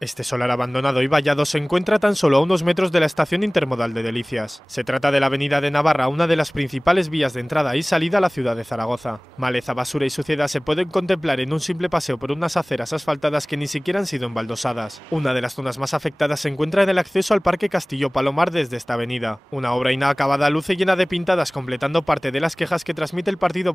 Este solar abandonado y vallado se encuentra tan solo a unos metros de la estación intermodal de Delicias. Se trata de la avenida de Navarra, una de las principales vías de entrada y salida a la ciudad de Zaragoza. Maleza, basura y suciedad se pueden contemplar en un simple paseo por unas aceras asfaltadas que ni siquiera han sido embaldosadas. Una de las zonas más afectadas se encuentra en el acceso al Parque Castillo Palomar desde esta avenida. Una obra inacabada luce llena de pintadas completando parte de las quejas que transmite el Partido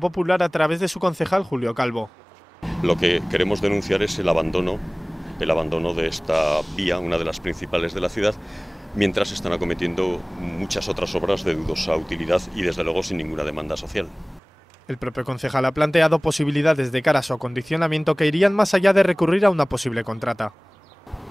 Popular a través de su concejal Julio Calvo. Lo que queremos denunciar es el abandono el abandono de esta vía, una de las principales de la ciudad, mientras están acometiendo muchas otras obras de dudosa utilidad y desde luego sin ninguna demanda social. El propio concejal ha planteado posibilidades de cara a su acondicionamiento que irían más allá de recurrir a una posible contrata.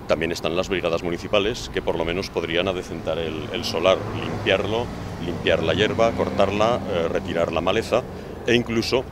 También están las brigadas municipales que por lo menos podrían adecentar el, solar, limpiarlo, limpiar la hierba, cortarla, eh, retirar la maleza e incluso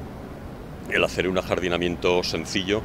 el hacer un ajardinamiento sencillo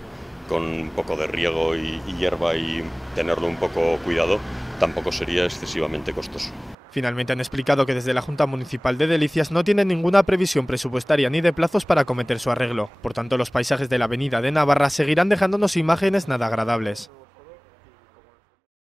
con un poco de riego y, hierba y tenerlo un poco cuidado, tampoco sería excesivamente costoso. Finalmente han explicado que desde la Junta Municipal de Delicias no tienen ninguna previsión presupuestaria ni de plazos para acometer su arreglo. Por tanto, los paisajes de la avenida de Navarra seguirán dejándonos imágenes nada agradables.